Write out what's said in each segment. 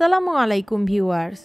আসসালামু আলাইকুম ভিউয়ার্স।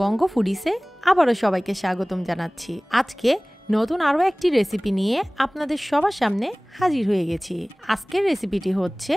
বঙ্গ ফুডিসে আবারও সবাইকে স্বাগতম জানাচ্ছি। আজকে নতুন আরও একটি রেসিপি নিয়ে আপনাদের সবার সামনে হাজির হয়ে গেছি। আজকের রেসিপিটি হচ্ছে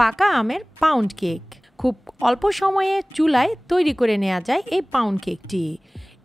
পাকা আমের পাউন্ড কেক খুব অল্প সময়ে চুলায় তৈরি করে নেওয়া যায় এই পাউন্ড কেকটি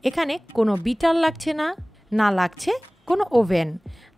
এখানে কোনো বিটার লাগছে না না লাগছে কোনো ওভেন।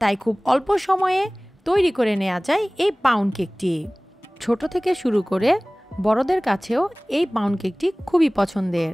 তাই খুব অল্প সময়ে তৈরি করে নেওয়া যায় এই পাউন্ড কেকটি ছোট থেকে শুরু করে বড়দের কাছেও এই পাউন্ড কেকটি খুবই পছন্দের।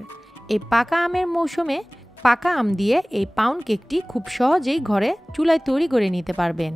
এই পাকা আমের মৌসুমে পাকা আম দিয়ে এই পাউন্ড কেকটি খুব সহজেই ঘরে চুলায় তৈরি করে নিতে পারবেন।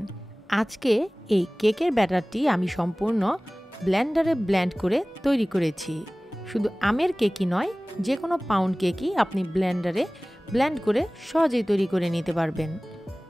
আজকে এই কেকের ব্যাটারটি আমি সম্পূর্ণ ব্ল্যান্ডারে ব্ল্যান্ড করে তৈরি করেছি। শুধু আমের কেকই নয় যে কোনো পাউন্ড কেকই আপনি ব্ল্যান্ডারে ব্ল্যান্ড করে সহজেই তৈরি করে নিতে পারবেন।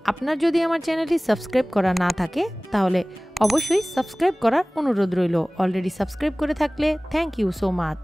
আপনার যদি আমার চ্যানেলটি সাবস্ক্রাইব করা না থাকে, তাহলে অবশ্যই সাবস্ক্রাইব করার অনুরোধ রইল। অলরেডি সাবস্ক্রাইব করে থাকলে থ্যাংক ইউ সো মাচ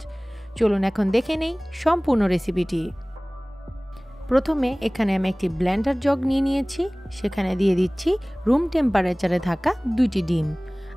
চলুন এখন দেখে নেই সম্পূর্ণ রেসিপিটি প্রথমে এখানে আমি একটি ব্ল্যান্ডার জগ নিয়ে নিয়েছি। সেখানে দিয়ে দিচ্ছি রুম টেম্পারেচারে থাকা দুইটি ডিম।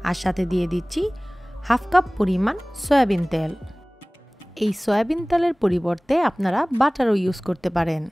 আর সাথে দিয়ে দিচ্ছি হাফ কাপ পরিমাণ সয়াবিন তেল। এই সয়াবিন তেলের পরিবর্তে আপনারা বাটারও ইউজ করতে পারেন।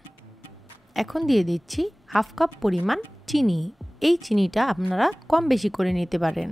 এখন দিয়ে দিচ্ছি হাফ কাপ পরিমাণ চিনি। এই চিনিটা আপনারা কম বেশি করে নিতে পারেন।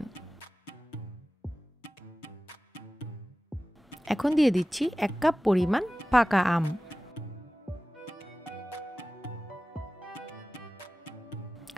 এখন দিয়ে দিচ্ছি এক কাপ পরিমাণ পাকা আম।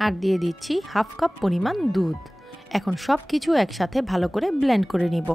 আর দিয়ে দিচ্ছি হাফ কাপ পরিমাণ দুধ। এখন সব কিছু একসাথে ভালো করে ব্লেন্ড করে নিব,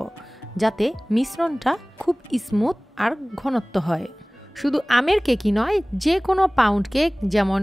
যাতে মিশ্রণটা খুব স্মুথ আর ঘনত্ব হয়। শুধু আমের কেকই নয় যে কোনো পাউন্ড কেক যেমন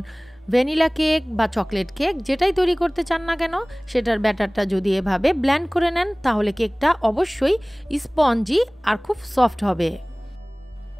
ভ্যানিলা কেক বা চকলেট কেক যেটাই তৈরি করতে চান না কেন, সেটার ব্যাটারটা যদি এভাবে ব্ল্যান্ড করে নেন, তাহলে কেকটা অবশ্যই স্পঞ্জি আর খুব সফট হবে।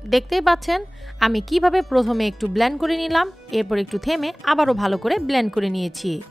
দেখতেই পাচ্ছেন, আমি কীভাবে প্রথমে একটু ব্ল্যান্ড করে নিলাম, এরপর একটু থেমে আবারও ভালো করে ব্ল্যান্ড করে নিয়েছি।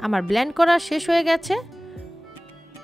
আমার ব্ল্যান্ড করা শেষ হয়ে গেছে।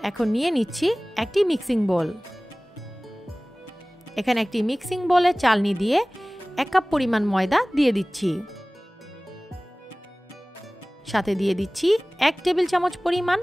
এখন নিয়ে নিচ্ছি একটি মিক্সিং বোল এখানে একটি মিক্সিং বলে চালনি দিয়ে এক কাপ পরিমাণ ময়দা দিয়ে দিচ্ছি। সাথে দিয়ে দিচ্ছি এক টেবিল চামচ পরিমাণ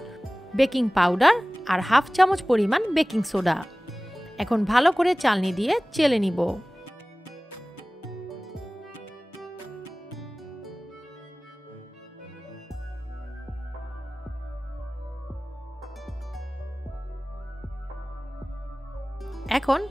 বেকিং পাউডার আর হাফ চামচ পরিমাণ বেকিং সোডা। এখন ভালো করে চালনি দিয়ে চেলে নিব। এখন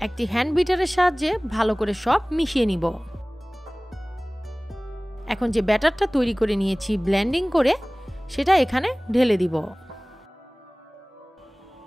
একটি হ্যান্ড বিটারের সাহায্যে ভালো করে সব মিশিয়ে নিব। এখন যে ব্যাটারটা তৈরি করে নিয়েছি ব্লেন্ডিং করে, সেটা এখানে ঢেলে দিব।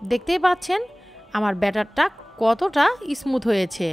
দেখতেই পাচ্ছেন, আমার ব্যাটারটা কতটা স্মুথ হয়েছে।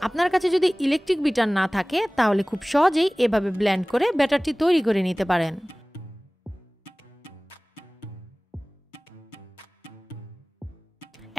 আপনার কাছে যদি ইলেকট্রিক বিটার না থাকে, তাহলে খুব সহজেই এভাবে ব্ল্যান্ড করে ব্যাটারটি তৈরি করে নিতে পারেন।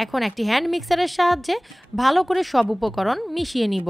এখন একটি হ্যান্ড মিক্সারের সাহায্যে ভালো করে সব উপকরণ মিশিয়ে নিব,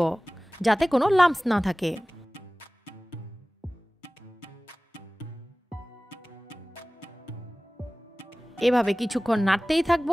যাতে কোনো লাম্পস না থাকে। এভাবে কিছুক্ষণ নাড়তেই থাকব।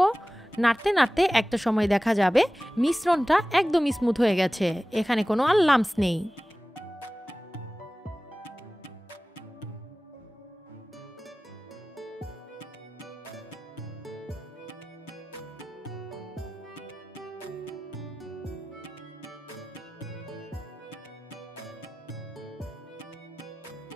নাড়তে নাড়তে একটা সময় দেখা যাবে, মিশ্রণটা একদম স্মুথ হয়ে গেছে, এখানে কোনো আর লাম্পস নেই।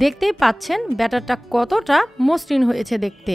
দেখতেই পাচ্ছেন ব্যাটারটা কতটা মসৃণ হয়েছে দেখতে,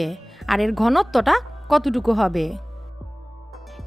আর এর ঘনত্বটা কতটুকু হবে।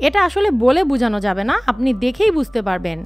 এটা আসলে বলে বোঝানো যাবে না, আপনি দেখেই বুঝতে পারবেন।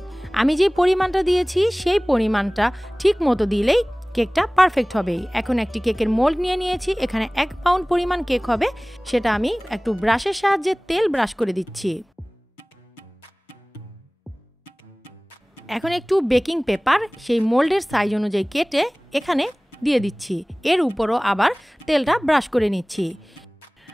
আমি যে পরিমাণটা দিয়েছি, সেই পরিমাণটা ঠিক মতো দিলেই কেকটা পারফেক্ট হবে। এখন একটি কেকের মোল্ড নিয়ে নিয়েছি, এখানে এক পাউন্ড পরিমাণ কেক হবে, সেটা আমি একটু ব্রাশের সাহায্যে তেল ব্রাশ করে দিচ্ছি। এখন একটু বেকিং পেপার সেই মোল্ডের সাইজ অনুযায়ী কেটে এখানে দিয়ে দিচ্ছি। এর উপরও আবার তেলটা ব্রাশ করে নিচ্ছি।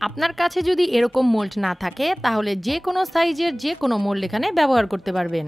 আপনার কাছে যদি এরকম মোল্ড না থাকে, তাহলে যে কোনো সাইজের যে কোনো মোল্ড এখানে ব্যবহার করতে পারবেন।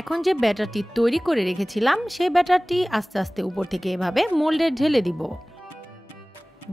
এখন যে ব্যাটারটি তৈরি করে রেখেছিলাম সেই ব্যাটারটি আস্তে আস্তে উপর থেকে এভাবে মোল্ডে ঢেলে দিব।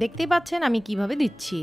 দেখতে পাচ্ছেন আমি কীভাবে দিচ্ছি।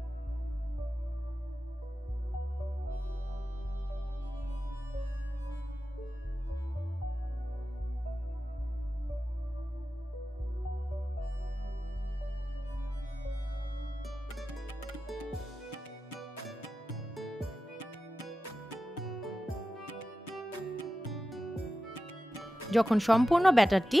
যখন সম্পূর্ণ ব্যাটারটি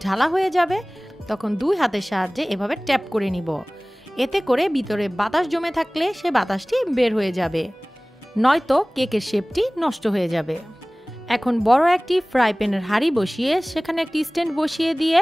ঢালা হয়ে যাবে, তখন দুই হাতের সাহায্যে এভাবে ট্যাপ করে নিব। এতে করে ভিতরে বাতাস জমে থাকলে সে বাতাসটি বের হয়ে যাবে। নয়তো কেকের শেপটি নষ্ট হয়ে যাবে। এখন বড় একটি ফ্রাই প্যানের হাঁড়ি বসিয়ে সেখানে একটি স্ট্যান্ড বসিয়ে দিয়ে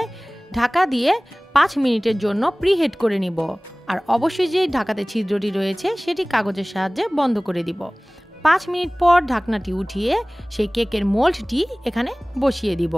ঢাকা দিয়ে পাঁচ মিনিটের জন্য প্রিহেড করে নিব। আর অবশ্যই যে ঢাকাতে ছিদ্রটি রয়েছে, সেটি কাগজের সাহায্যে বন্ধ করে দিব। পাঁচ মিনিট পর ঢাকনাটি উঠিয়ে সেই কেকের মোল্ডটি এখানে বসিয়ে দিব।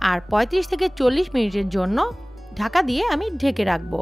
আর ৩৫ থেকে চল্লিশ মিনিটের জন্য ঢাকা দিয়ে আমি ঢেকে রাখব।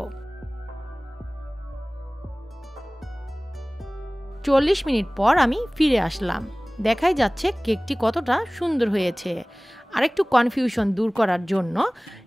চল্লিশ মিনিট পর আমি ফিরে আসলাম। দেখাই যাচ্ছে কেকটি কতটা সুন্দর হয়েছে। আরেকটু কনফিউশন দূর করার জন্য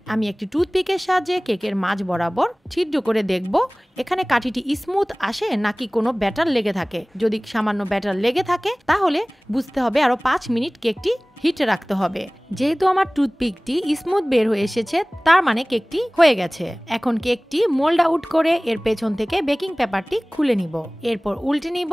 আমি একটি টুথপিকের সাহায্যে কেকের মাঝ বরাবর ছিদ্র করে দেখব, এখানে কাঠিটি স্মুথ আসে নাকি কোনো ব্যাটার লেগে থাকে। যদি সামান্য ব্যাটার লেগে থাকে, তাহলে বুঝতে হবে আরও পাঁচ মিনিট কেকটি হিটে রাখতে হবে। যেহেতু আমার টুথপিকটি স্মুথ বের হয়ে এসেছে, তার মানে কেকটি হয়ে গেছে। এখন কেকটি মোল্ড আউট করে এর পেছন থেকে বেকিং পেপারটি খুলে নিব। এরপর উল্টে নিব।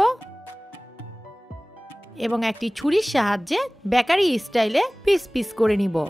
এবং একটি ছুরির সাহায্যে বেকারি স্টাইলে পিস পিস করে নিব।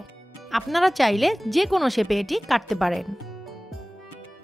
আপনারা চাইলে যে কোনো শেপে এটি কাটতে পারেন।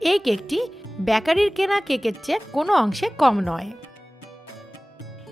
এই কেকটি বেকারির কেনা কেকের চেয়ে কোনো অংশে কম নয়।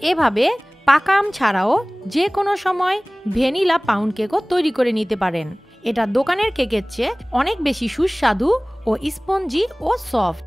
এভাবে পাকা আম ছাড়াও যে কোনো সময় ভ্যানিলা পাউন্ড কেকও তৈরি করে নিতে পারেন। এটা দোকানের কেকের চেয়ে অনেক বেশি সুস্বাদু ও স্পঞ্জি ও সফট।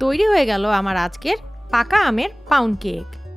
তৈরি হয়ে গেল আমার আজকের পাকা আমের পাউন্ড কেক।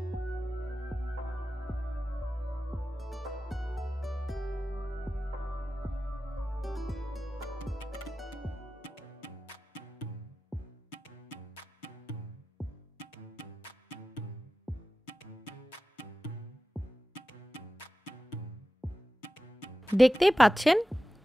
দেখতেই পাচ্ছেন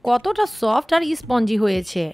কতটা সফট আর স্পঞ্জি হয়েছে।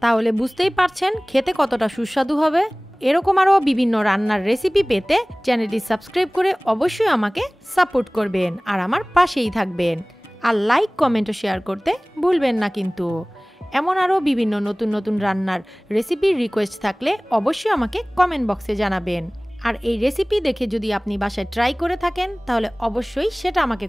তাহলে বুঝতেই পারছেন খেতে কতটা সুস্বাদু হবে। এরকম আরও বিভিন্ন রান্নার রেসিপি পেতে চ্যানেলটি সাবস্ক্রাইব করে অবশ্যই আমাকে সাপোর্ট করবেন আর আমার পাশেই থাকবেন। আর লাইক কমেন্ট ও শেয়ার করতে ভুলবেন না কিন্তু। এমন আরও বিভিন্ন নতুন নতুন রান্নার রেসিপির রিকোয়েস্ট থাকলে অবশ্যই আমাকে কমেন্ট বক্সে জানাবেন। আর এই রেসিপি দেখে যদি আপনি বাসায় ট্রাই করে থাকেন, তাহলে অবশ্যই সেটা আমাকে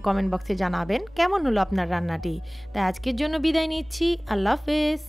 কমেন্ট বক্সে জানাবেন। কেমন হলো আপনার রান্নাটি? তাই আজকের জন্য বিদায় নিচ্ছি। আল্লাহ হাফেজ।